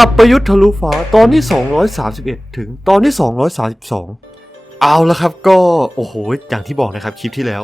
สับประยุทธ์ทะลุฟ้าตอนที่ 231 ถึงตอนที่ 232 เอาละครับก็โอ้โหอย่างที่บอกนะครับคลิปที่แล้ว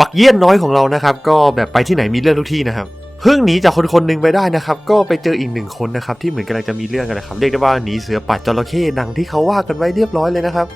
บักเยี่ยนน้อยของเรานะครับ ก็แบบไปที่ไหนมีเรื่องทุกที่นะครับเพิ่งหนีจากคนคนหนึ่งไปได้นะครับ ก็ไปเจออีกหนึ่งคนนะครับ ที่เหมือนกำลังจะมีเรื่องกันนะครับ เรียกได้ว่าหนีเสือปัดจระเข้ดังที่เขาว่ากันไว้เรียบร้อยเลยนะครับ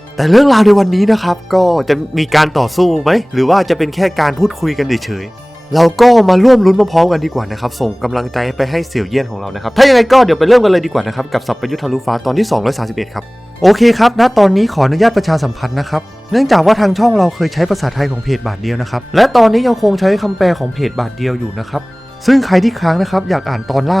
แต่เรื่องราวในวันนี้นะครับ ก็จะมีการต่อสู้ไหมหรือว่าจะเป็นแค่การพูดคุยกันเฉยๆ เราก็มาร่วมลุ้นพร้อมๆกันดีกว่านะครับ ส่งกำลังใจไปให้เสี่ยวเยี่ยนของเรานะครับ ถ้ายังไงก็เดี๋ยวไปเริ่มกันเลยดีกว่านะครับ กับสับประยุทธ์ทะลุฟ้าตอนที่ 231 ครับ โอเคครับณตอนนี้ขออนุญาตประชาสัมพันธ์นะครับเนื่องจากว่าทางช่องเราเคยใช้ภาษาไทยของเพจบาทเดียวนะครับและตอนนี้ยังคงใช้คำแปลของเพจบาทเดียวอยู่นะครับซึ่งใครที่ค้างนะครับอยากอ่านตอนล่า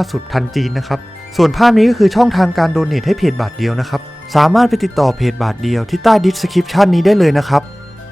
สุดทันจีนนะครับส่วนภาพนี้ก็คือช่องทางการโดเนทให้เพจบาทเดียวนะครับสามารถไปติดต่อเพจบาทเดียวที่ใต้ดิสคริปชันนี้ได้เลยนะครับ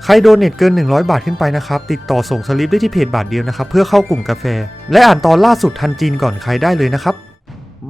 ใครโดเนทเกิน 100 บาทขึ้นไปนะครับ ติดต่อส่งสลิปได้ที่เพจบาทเดียวนะครับ เพื่อเข้ากลุ่มกาแฟ และอ่านตอนล่าสุดทันจีนก่อนใครได้เลยนะครับ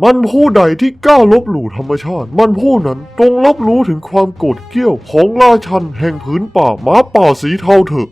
มันผู้ใดที่กล้าลบหลู่ธรรมชาติ มันผู้นั้นตรงรับรู้ถึงความโกรธเกรี้ยวของราชันแห่งผืนป่าหม้าป่าสีเทาเถอะ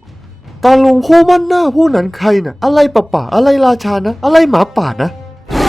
ตาลุงคู่มั่นหน้าผู้นั้นใครนะ่ะอะไรป่าป่าอะไรราชานะ อะไรหมาป่านะ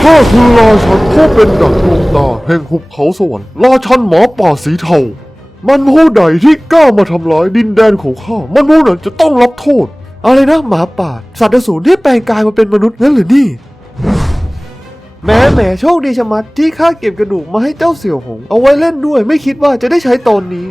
ข้าคือราชันผู้เป็นดั่งดวงตาแห่งหุบเขาสวรรค์ราชันหมาป่าสีเทา มันผู้ใดที่กล้ามาทำร้ายดินแดนของข้า มันผู้นั้นจะต้องรับโทษ อะไรนะหมาป่า สัตว์อสูรที่แปลงกายมาเป็นมนุษย์นั่นหรือนี่ แม้แหมโชคดีชะมัดที่ข้าเก็บกระดูกมาให้เจ้าเสี่ยวหง เอาไว้เล่นด้วยไม่คิดว่าจะได้ใช้ตอนนี้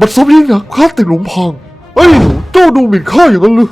บัดซบยิ่งนะข้าติดหลุมพรางไอ้ยหนูเจ้าดูหมิ่นข้าอย่างนั้นหรือ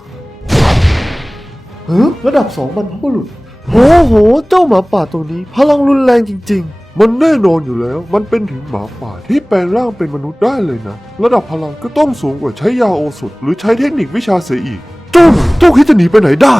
เฮ้ระดับสองบรรพบุรุษโหโห เจ้าหมาป่าตัวนี้ พลังรุนแรงจริง มันแน่นอนอยู่แล้ว มันเป็นถึงหมาป่าที่แปลงร่างเป็นมนุษย์ได้เลยนะ ระดับพลังก็ต้องสูงกว่าใช้ยาโอสถหรือใช้เทคนิควิชาเสียอีกเจ้าหนูเจ้าคิดจะหนีไปไหนได้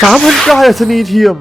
สามพันกายอัศนีเทียม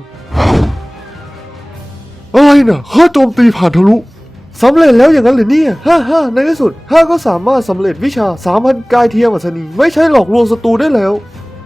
อะไรนะ่ะข้าโจมตีผ่านทะลุสำเร็จแล้วอย่างนั้นหรือเนี่ยฮ่าฮ่าในที่สุดข้าก็สามารถสำเร็จวิชาสามพันกายเทียมอัศนี ไม่ใช่หลอกลวงศัตรูได้แล้ว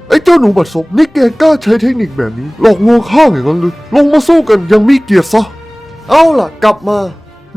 ไอ้เจ้าหนูบัดซบนี่แกกล้าใช้เทคนิคแบบนี้ หลอกลวงข้าอย่างนั้นหรือลงมาสู้กันอยังมีเกียรติซะ เอาล่ะ กลับมา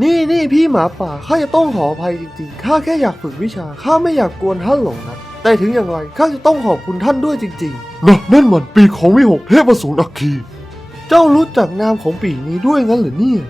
นี่นี่พี่หมาป่าข้าจะต้องขออภัยจริงๆข้าแค่อยากฝึกวิชาข้าไม่อยากกวนท่านหลงนะแต่ถึงอย่างไรข้าจะต้องขอบคุณท่านด้วยจริงนะนั่นมันปีกของวิหกเทพอสูรอัคคีๆเจ้ารู้จักนามของปีกนี้ด้วยงั้นหรือเนี่ย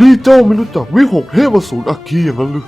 นี่เจ้าไม่รู้จักวิหกเทพอสูรอัคคีอย่างนั้นหรือ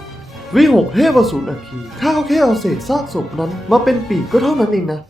วิหกเทพอสูรอัคคีข้าก็แค่เอาเศษซากศพนั้น มาเป็นปีกก็เท่านั้นเองนะ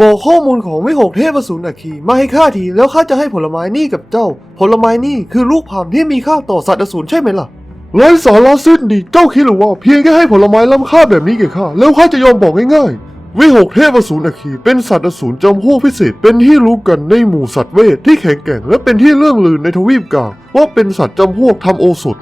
บอกข้อมูลของวิหกเทพสูรอัคคีมาให้ข้าทีแล้วข้าจะให้ผลไม้นี่กับเจ้า ผลไม้นี่คือลูกพามที่มีค่าต่อสัตว์อสูรใช่ไหมล่ะไร้สาระสิ้นดีเจ้าคิดหรือว่าเพียงแค่ให้ผลไม้ล้ำค่าแบบนี้แก่ข้าแล้วข้าจะยอมบอกง่ายๆวิหกเทพอสูรอัคคีเป็นสัตว์อสูรจำพวกพิเศษเป็นที่รู้กันในหมู่สัตว์เวทที่แข็งแกร่งและเป็นที่เรื่องลือในทวีปกลางว่าเป็นสัตว์จำพวกทำโอสถ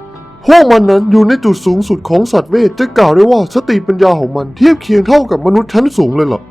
พวกมันนั้นอยู่ในจุดสูงสุดของสัตว์เวทจะกล่าวได้ว่าสติปัญญาของมันเทียบเคียงเท่ากับมนุษย์ชั้นสูงเลยล่ะ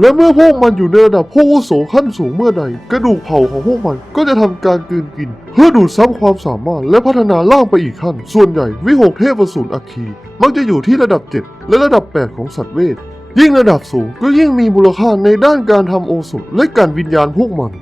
และเมื่อพวกมันอยู่ในระดับผู้อาวุโสขั้นสูงเมื่อใด กระดูกเผาของพวกมันก็จะทำการกลืนกิน เพื่อดูดซับความสามารถและพัฒนาร่างไปอีกขั้น ส่วนใหญ่วิหกเทพสูรอัคคี มักจะอยู่ที่ระดับ 7 และระดับ 8 ของสัตว์เวท ยิ่งระดับสูงก็ยิ่งมีมูลค่าในด้านการทำโอสถและการวิญญาณพวกมัน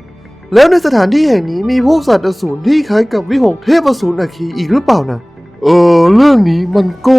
แล้วในสถานที่แห่งนี้มีพวกสัตว์อสูรที่คล้ายกับวิหกเทพอสูรอัคคีอีกหรือเปล่านะเออเรื่องนี้มันก็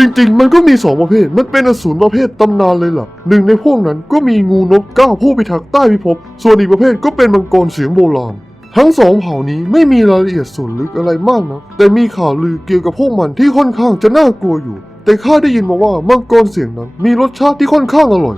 จริงๆ มันก็มีสองประเภท มันเป็นอสูรประเภทตำนานเลยล่ะ หนึ่งในพวกนั้นก็มีงูนกเก้าผู้พิทักษ์ใต้พิภพ ส่วนอีกประเภทก็เป็นมังกรเสียงโบราณ ทั้งสองเผ่านี้ไม่มีรายละเอียดส่วนลึกอะไรมากนะ แต่มีข่าวลือเกี่ยวกับพวกมันที่ค่อนข้างจะน่ากลัวอยู่ แต่ข้าได้ยินมาว่ามังกรเสียงนั้นมีรสชาติที่ค่อนข้างอร่อย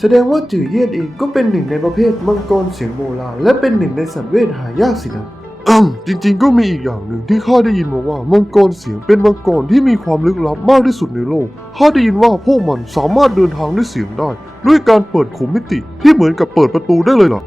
แสดงว่าจื่อเยี่ยนเองก็เป็นหนึ่งในประเภทมังกรเสียงโบราณและเป็นหนึ่งในสัตว์เวทหายากสินะ อืมจริงๆก็มีอีกอย่างหนึ่งที่ข้าได้ยินมาว่ามังกรเสียงเป็นมังกรที่มีความลึกลับมากที่สุดในโลกข้าได้ยินว่าพวกมันสามารถเดินทางด้วยเสียงได้ ด้วยการเปิดขุมมิติที่เหมือนกับเปิดประตูได้เลยล่ะ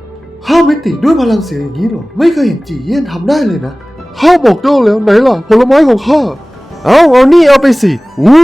ข้ามิติด้วยพลังเสียงอย่างนี้เหรอไม่เคยเห็นจีเยี่ยนทำได้เลยนะ ข้าบอกเจ้าแล้วไหนล่ะ ผลไม้ของข้าเอาเอานี่เอาไปสิวู้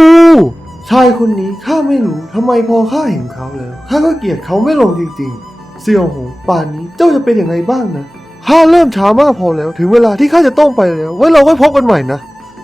ชายคนนี้ข้าไม่รู้ทำไมพอข้าเห็นเขาแล้วข้าก็เกลียดเขาไม่ลงจริงๆ เสี่ยวหงป่านนี้เจ้าจะเป็นยังไงบ้างนะ ข้าเริ่มช้ามากพอแล้ว ถึงเวลาที่ข้าจะต้องไปแล้ว ไว้เราค่อยพบกันใหม่นะ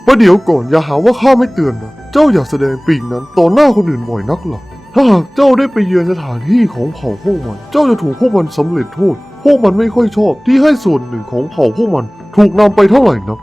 ประเดี๋ยวก่อนอย่าหาว่าข้าไม่เตือนนะ เจ้าอย่าแสดงปีกนั้นต่อหน้าคนอื่นบ่อยนักหรอก ถ้าหากเจ้าได้ไปเยือนสถานที่ของเผ่าพวกมัน เจ้าจะถูกพวกมันสำเร็จโทษ พวกมันไม่ค่อยชอบที่ให้ส่วนหนึ่งของเผ่าพวกมันถูกนำไปเท่าไหร่นัก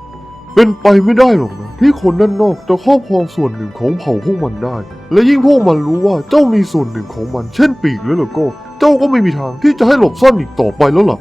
เป็นไปไม่ได้หรอกนะที่คนด้านนอกจะครอบครองส่วนหนึ่งของเผ่าพวกมันได้ และยิ่งพวกมันรู้ว่าเจ้ามีส่วนหนึ่งของมัน เช่นปีกแล้วล่ะก็ เจ้าก็ไม่มีทางที่จะให้หลบซ่อนอีกต่อไปแล้วล่ะ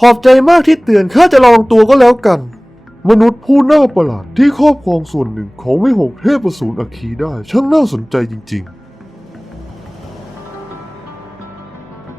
ขอบใจมากที่เตือนข้าจะลองตัวก็แล้วกัน มนุษย์ผู้น่าประหลาดที่ครอบครองส่วนหนึ่งของวิหกเทพประสูรอัคคีได้ช่างน่าสนใจจริง ๆ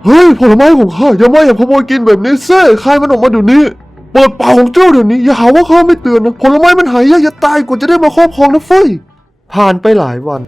เฮ้ยผลไม้ของข้าอย่ามาอย่าขโมยกินแบบนี้เซ่คายมันออกมาเดี๋ยวนี้ เปิดปากของเจ้าเดี๋ยวนี้อย่าหาว่าข้าไม่เตือนนะผลไม้มันหายากจะตายกว่าจะได้มาครอบครองนะเฟ้ยผ่านไปหลายวัน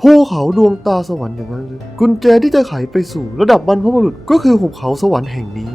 ภูเขาดวงตาสวรรค์อย่างนั้นเลยกุญแจที่จะไขไปสู่ระดับบรรพบุรุษก็คือหุบเขาสวรรค์แห่งนี้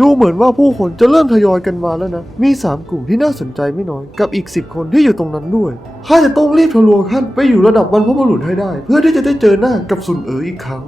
ดูเหมือนว่าผู้คนจะเริ่มทยอยกันมาแล้วนะ มีสามกลุ่มที่น่าสนใจไม่น้อย กับอีกสิบคนที่อยู่ตรงนั้นด้วย ข้าจะต้องรีบทะลวงขั้นไปอยู่ระดับบรรพบุรุษให้ได้ เพื่อที่จะได้เจอหน้ากับสุนเอ๋ออีกครั้ง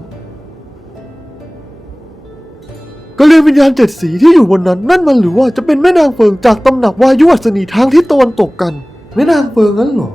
ก็เรียนวิญญาณเจ็ดสีที่อยู่บนนั้นนั่นมันหรือว่าจะเป็นแม่นางเฟิงจากตำหนักวายุวัสนีทางทิศตะวันตกกัน แม่นางเฟิงนั้นเหรอ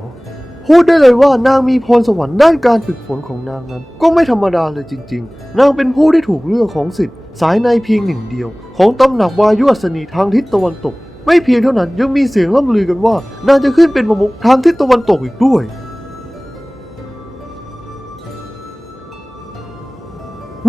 พูดได้เลยว่านางมีพรสวรรค์ด้านการฝึกฝนของนางนั้น ก็ไม่ธรรมดาเลยจริง ๆ นางเป็นผู้ที่ถูกเลือกของสิทธิ์ สายในเพียงหนึ่งเดียว ของตำหนักวายุอัศนีทางทิศตะวันตก ไม่เพียงเท่านั้นยังมีเสียงล่ำลือกันว่านางจะขึ้นเป็นประมุขทางทิศตะวันตกอีกด้วย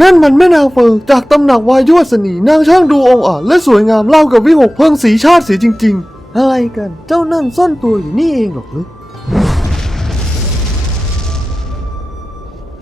นั่นมันแม่นางเฟิงจากตำหนักวายุอัศนีนางช่างดูองอาจและสวยงามเล่ากับวิหกเพิ่งสีชาติเสียจริง ๆ อะไรกันเจ้านั่นซ่อนตัวอยู่นี่เองหรอกหรือ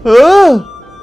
เออ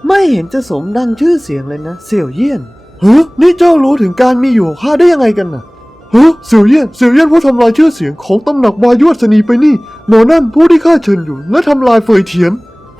ไม่เห็นจะสมดังชื่อเสียงเลยนะ เสี่ยวเยี่ยนเฮ้นี่เจ้ารู้ถึงการมีอยู่ของข้าได้ยังไงกันน่ะเฮ้เสี่ยวเยี่ยนเสี่ยวเยี่ยนผู้ทำลายชื่อเสียงของตำหนักวายุวัสนีไปนี่หมอนั่นผู้ที่ข้าเชิญอยู่และทำลายเฟยเทียน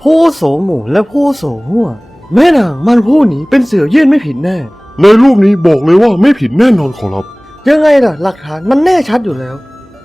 ผู้โสหมู่และผู้โสหัวแม่นางมันผู้นี้เป็นเสี่ยวเยี่ยนไม่ผิดแน่ ในรูปนี้บอกเลยว่าไม่ผิดแน่นอนขอรับ ยังไงล่ะ หลักฐานมันแน่ชัดอยู่แล้ว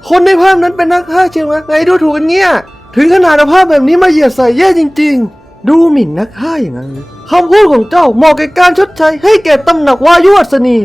คนในภาพนั้นเป็นนักฆ่าเชียวนะไงดูถูกกันเงี้ย ถึงขนาดเอาภาพแบบนี้มาเหยียดใส่แย่จริง ๆ ดูหมิ่นนักฆ่าอย่างนั้นเลยคำพูดของเจ้าเหมาะแก่การชดใช้ให้แก่ตำหนักวายุวัสนี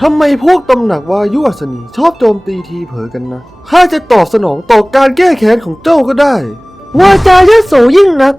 ทำไมพวกตำหนักวายุวัสนีชอบโจมตีทีเผลอกันนะข้าจะตอบสนองต่อการแก้แค้นของเจ้าก็ได้ วาจายโสยิ่งนัก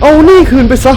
เอานี่คืนไปซะ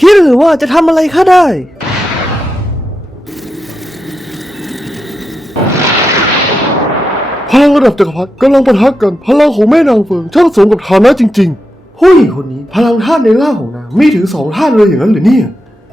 คิดหรือว่าจะทำอะไรข้าได้ พลังระดับจักรพรรดิกำลังปะทะกัน พลังของแม่นางเฟิงช่างสมกับฐานะจริงผู้หญิงคนนี้พลังธาตุในร่างของนางมีถึงสองธาตุเลยอย่างนั้นหรือเนี่ย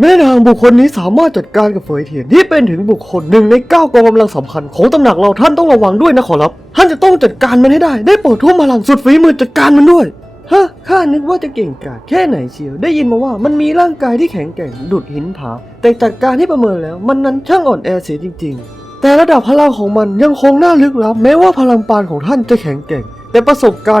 แม่นางบุคคลนี้สามารถจัดการกับเฟยเทียนที่เป็นถึงบุคคลหนึ่งในเก้ากองกำลังสำคัญของตำหนักเราท่านต้องระวังด้วยนะขอรับ ท่านจะต้องจัดการมันให้ได้ ได้โปรดทุ่มพลังสุดฝีมือจัดการมันด้วยฮะข้านึกว่าจะเก่งกาจแค่ไหนเชียว ได้ยินมาว่ามันมีร่างกายที่แข็งแกร่งดุดหินผา แต่จากการที่ประเมินแล้ว มันนั้นช่างอ่อนแอเสียจริง ๆ แต่ระดับพลังของมันยังคงน่าลึกลับแม้ว่าพลังปานของท่านจะแข็งแกร่ง แต่ประสบการ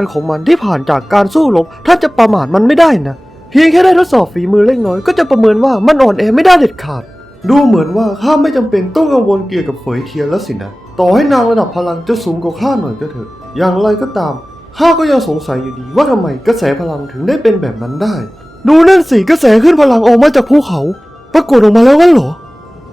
ณ์ของมันที่ผ่านจากการสู้รบท่านจะประมาทมันไม่ได้นะ เพียงแค่ได้ทดสอบฝีมือเล็กน้อยก็จะประเมินว่ามันอ่อนแอไม่ได้เด็ดขาด ดูเหมือนว่าข้าไม่จำเป็นต้องกังวลเกี่ยวกับเฟยเทียนแล้วสินะ ต่อให้นางระดับพลังจะสูงกว่าข้าหน่อยก็เถอะ อย่างไรก็ตามข้าก็ยังสงสัยอยู่ดีว่าทำไมกระแสพลังถึงได้เป็นแบบนั้นได้ ดูนั่นสิกระแสขึ้นพลังออกมาจากภูเขา ปรากฏออกมาแล้วงั้นเหรอ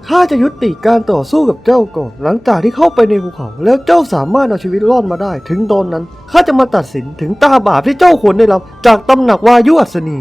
ข้าจะยุติการต่อสู้กับเจ้าก่อนหลังจากที่เข้าไปในภูเขา แล้วเจ้าสามารถเอาชีวิตรอดมาได้ ถึงตอนนั้นข้าจะมาตัดสินถึงตาบาปที่เจ้าควรได้รับ จากตำหนักวายุอัศนี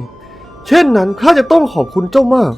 เช่นนั้นข้าจะต้องขอบคุณเจ้ามาก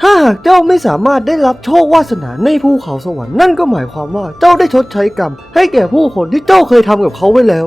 ถ้าหากเจ้าไม่สามารถได้รับโชควาสนาในภูเขาสวรรค์นั่นก็หมายความว่าเจ้าได้ชดใช้กรรม ให้แก่ผู้คนที่เจ้าเคยทำกับเขาไว้แล้ว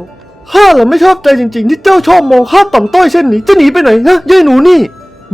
ข้าละไม่ชอบใจจริง ๆ ที่เจ้าชอบมองข้าต่ำต้อยเช่นนี้จะหนีไปไหนนะยายหนูนี่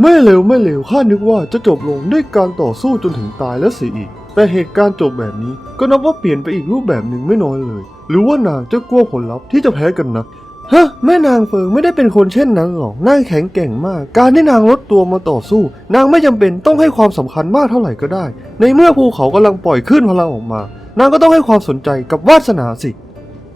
ไม่เร็วไม่เร็วข้านึกว่าจะจบลงด้วยการต่อสู้จนถึงตายแล้วเสียอีก แต่เหตุการณ์จบแบบนี้ก็นับว่าเปลี่ยนไปอีกรูปแบบหนึ่งไม่น้อยเลย หรือว่านางจะกลัวผลลัพธ์ที่จะแพ้กันนะฮะแม่นางเฟิงไม่ได้เป็นคนเช่นนั้นหรอกนางแข็งแกร่งมาก การที่นางลดตัวมาต่อสู้ นางไม่จำเป็นต้องให้ความสำคัญมากเท่าไหร่ก็ได้ ในเมื่อภูเขากำลังปล่อยขึ้นพลังออกมา นางก็ต้องให้ความสนใจกับวาสนาสิ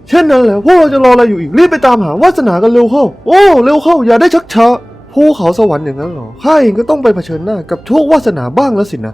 เช่นนั้นแล้วพวกเราจะรออะไรอยู่อีกรีบไปตามหาวาสนากันเร็วเข้า โอ้เร็วเข้าอย่าได้ชักช้า ภูเขาสวรรค์อย่างนั้นหรอ ข้าเองก็ต้องไปเผชิญหน้ากับโชควาสนาบ้างแล้วสินะ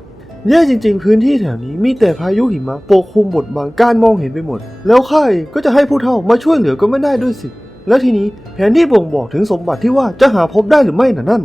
แย่จริง ๆ พื้นที่แถวนี้มีแต่พายุหิมะปกคลุมบดบังการมองเห็นไปหมด แล้วข้าเองก็จะให้ผู้เฒ่ามาช่วยเหลือก็ไม่ได้ด้วยสิ แล้วทีนี้แผนที่บ่งบอกถึงสมบัติที่ว่าจะหาพบได้หรือไม่น่ะนั่น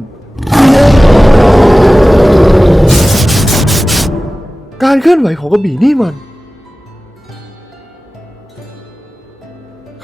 การเคลื่อนไหวของกระบี่นี่มัน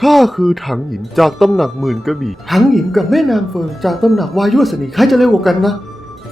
ข้าคือถังหินจากตำหนักหมื่นกระบี่ถังหินกับแม่นางเฟิงจากตำหนักวายุสนีใครจะเร็วกว่ากันนะ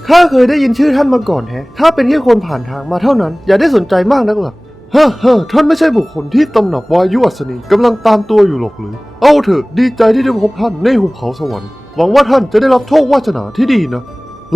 ข้าเคยได้ยินชื่อท่านมาก่อนแฮะ ถ้าเป็นแค่คนผ่านทางมาเท่านั้น อย่าได้สนใจมากนักหรอกเฮ่าฮ่าท่านไม่ใช่บุคคลที่ตำหนักวายุอัศนีกำลังตามตัวอยู่หรอกหรือ เอาเถอะดีใจที่ได้พบท่านในหุบเขาสวรรค์ หวังว่าท่านจะได้รับโชควาสนาที่ดีนะ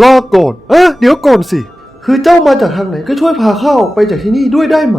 ลาก่อน เออเดี๋ยวก่อนสิ คือเจ้ามาจากทางไหนก็ช่วยพาข้าออกไปจากที่นี่ด้วยได้ไหม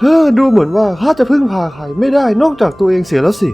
เฮ้อดูเหมือนว่าข้าจะพึ่งพาใครไม่ได้นอกจากตัวเองเสียแล้วสิ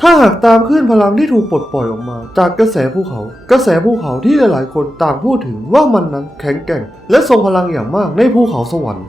ถ้าหากตามคลื่นพลังที่ถูกปลดปล่อยออกมา จากกระแสภูเขา กระแสภูเขาที่หลายๆ คนต่างพูดถึงว่ามันนั้นแข็งแกร่ง และทรงพลังอย่างมากในภูเขาสวรรค์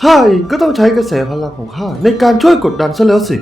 ข้าเองก็ต้องใช้กระแสพลังของข้าในการช่วยกดดันซะแล้วสิ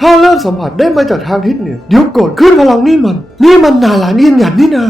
ข้าเริ่มสัมผัสได้มาจากทางทิศเหนือเดี๋ยวก่อนขึ้นพลังนี่มัน นี่มันนาหลานเอียนหยันนี่นา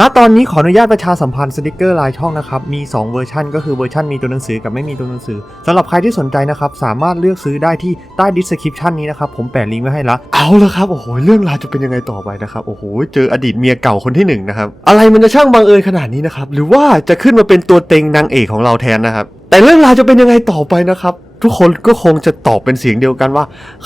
ณตอนนี้ขออนุญาตประชาสัมพันธ์สติกเกอร์ลายช่องนะครับ มี 2 เวอร์ชันก็คือเวอร์ชันมีตัวหนังสือกับไม่มีตัวหนังสือสำหรับใครที่สนใจนะครับ สามารถเลือกซื้อได้ที่ใต้ดิสคริปชันนี้นะครับ ผมแปะลิงก์ไว้ให้ละเอาละครับ โอ้โห เรื่องราวจะเป็นยังไงต่อไปนะครับ โอ้โห เจออดีตเมียเก่าคนที่หนึ่งนะครับ อะไรมันจะช่างบังเอิญขนาดนี้นะครับ หรือว่าจะขึ้นมาเป็นตัวเต็งนางเอกของเราแทนนะครับแต่เรื่องราวจะเป็นยังไงต่อไปนะครับ ทุกคนก็คงจะตอบเป็นเสียงเดียวกันว่า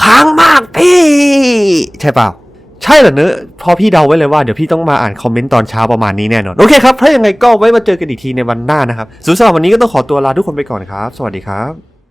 ค้างมากพี่ใช่เปล่า ใช่เหรอเนอะพอพี่เดาไว้เลยว่าเดี๋ยวพี่ต้องมาอ่านคอมเมนต์ตอนเช้าประมาณนี้แน่นอน โอเคครับ ถ้ายังไงก็ไว้มาเจอกันอีกทีในวันหน้านะครับส่วนสำหรับวันนี้ก็ต้องขอตัวลาทุกคนไปก่อนครับ สวัสดีครับ